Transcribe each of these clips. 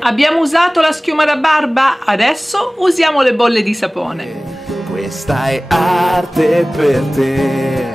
Abbiamo usato la schiuma da barba, adesso usiamo le bolle di sapone. Questa è arte per te,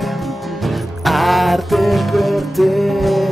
arte per te.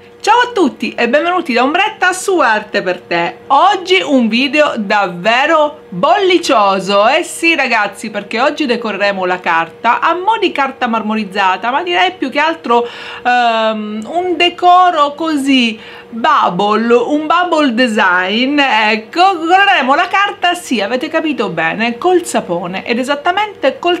Ciao a tutti e benvenuti da Ombretta su Arte per te. Oggi un video davvero bollicioso. Eh sì ragazzi, perché oggi decoreremo la carta a mo' di carta marmorizzata, ma direi più che altro um, un decoro così bubble, un bubble design, ecco, coloreremo la carta, sì, avete capito bene, col sapone, ed esattamente col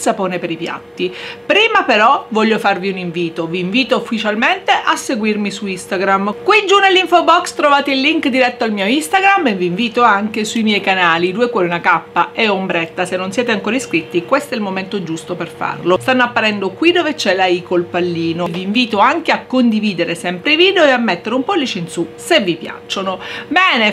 sapone per i piatti. Prima però voglio farvi un invito, vi invito ufficialmente a seguirmi su Instagram. Qui giù nell'info box trovate il link diretto al mio Instagram e vi invito anche sui miei canali, due cuori una K e Ombretta, se non siete ancora iscritti questo è il momento giusto per farlo. Stanno apparendo qui dove c'è la i col pallino. Vi invito anche a condividere sempre i video e a mettere un pollice in su se vi piacciono. Bene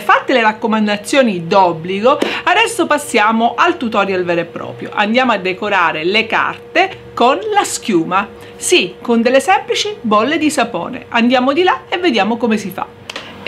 fatte le raccomandazioni d'obbligo adesso passiamo al tutorial vero e proprio. Andiamo a decorare le carte con la schiuma. Sì con delle semplici bolle di sapone. Andiamo di là e vediamo come si fa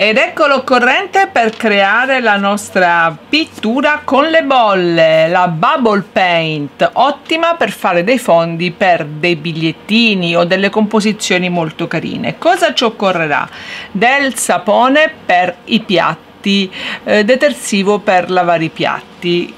ed ecco l'occorrente per creare la nostra pittura con le bolle, la bubble paint, ottima per fare dei fondi per dei bigliettini o delle composizioni molto carine. Cosa ci occorrerà? Del sapone per i piatti, eh, detersivo per lavare i piatti,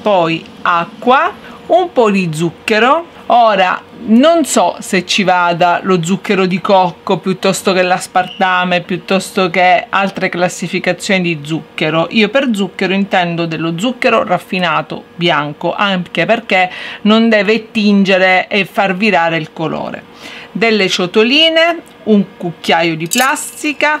poi acqua, un po' di zucchero, ora non so se ci vada lo zucchero di cocco piuttosto che l'aspartame piuttosto che altre classificazioni di zucchero. Io per zucchero intendo dello zucchero raffinato bianco anche perché non deve tingere e far virare il colore. Delle ciotoline un cucchiaio di plastica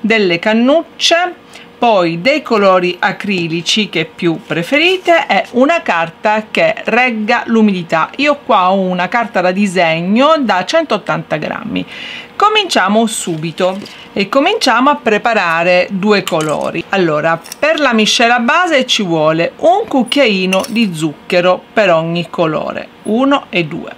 delle cannucce poi dei colori acrilici che più preferite e una carta che regga l'umidità. Io qua ho una carta da disegno da 180 grammi. Cominciamo subito e cominciamo a preparare due colori. Allora per la miscela base ci vuole un cucchiaino di zucchero per ogni colore uno e due.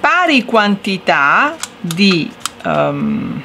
Pari quantità di um,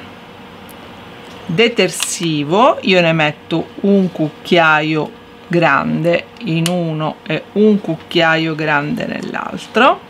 detersivo io ne metto un cucchiaio grande in uno e un cucchiaio grande nell'altro.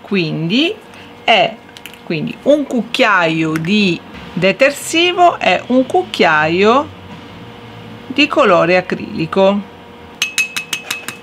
Quindi è quindi un cucchiaio di detersivo e un cucchiaio di colore acrilico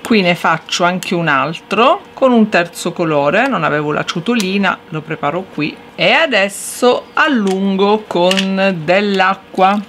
qui ne faccio anche un altro con un terzo colore non avevo la ciotolina lo preparo qui. E adesso allungo con dell'acqua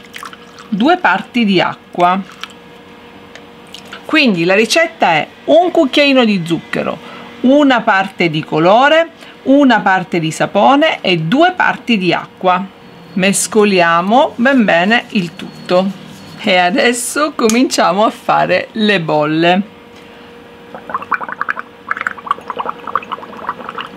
due parti di acqua. Quindi la ricetta è un cucchiaino di zucchero una parte di colore una parte di sapone e due parti di acqua. Mescoliamo ben bene il tutto. E adesso cominciamo a fare le bolle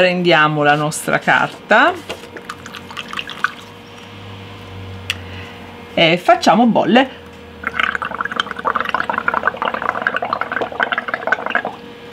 prendiamo la nostra carta. E facciamo bolle.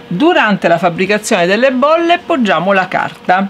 Durante la fabbricazione delle bolle poggiamo la carta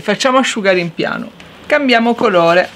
facciamo asciugare in piano. Cambiamo colore.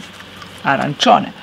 Arancione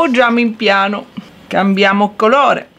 voilà poggiamo in piano cambiamo colore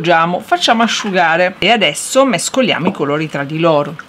appoggiamo facciamo asciugare. E adesso mescoliamo i colori tra di loro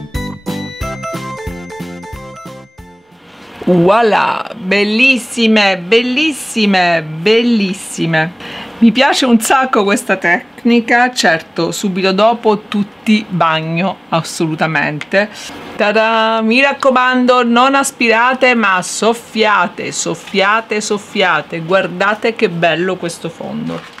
Voilà, bellissime, bellissime, bellissime. Mi piace un sacco questa tecnica, certo, subito dopo tutti bagno, assolutamente. Tada! Mi raccomando, non aspirate ma soffiate, soffiate, soffiate. Guardate che bello questo fondo.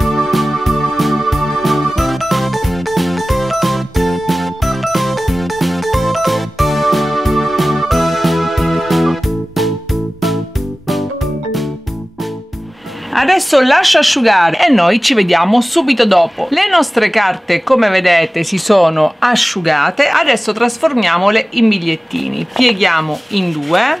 Adesso lascio asciugare e noi ci vediamo subito dopo. Le nostre carte come vedete si sono asciugate. Adesso trasformiamole in bigliettini. Pieghiamo in due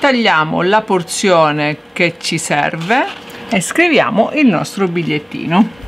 tagliamo la porzione che ci serve e scriviamo il nostro bigliettino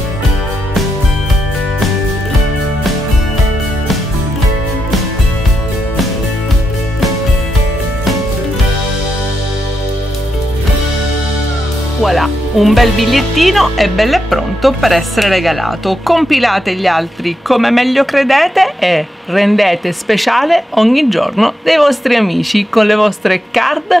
voilà un bel bigliettino è bello e pronto per essere regalato. Compilate gli altri come meglio credete e rendete speciale ogni giorno dei vostri amici con le vostre card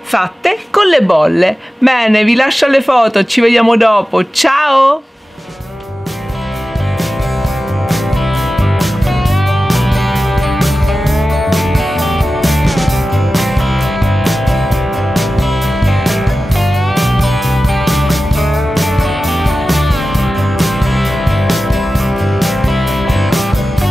fatte con le bolle. Bene vi lascio le foto ci vediamo dopo. Ciao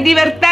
divertente?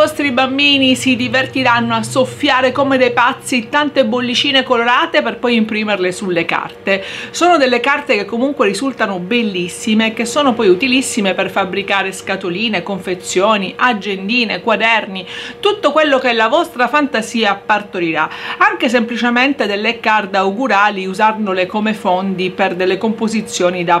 Vostri bambini si divertiranno a soffiare come dei pazzi tante bollicine colorate per poi imprimerle sulle carte. Sono delle carte che comunque risultano bellissime e che sono poi utilissime per fabbricare scatoline, confezioni, agendine, quaderni, tutto quello che la vostra fantasia partorirà. Anche semplicemente delle card augurali, usandole come fondi per delle composizioni da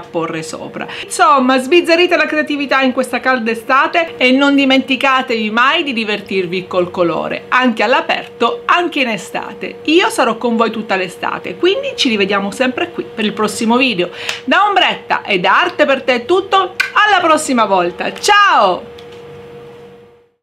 porre sopra. Insomma, sbizzarrite la creatività in questa calda estate e non dimenticatevi mai di divertirvi col colore, anche all'aperto, anche in estate. Io sarò con voi tutta l'estate, quindi ci rivediamo sempre qui per il prossimo video. Da Ombretta e da Arte per te è tutto, alla prossima volta, ciao!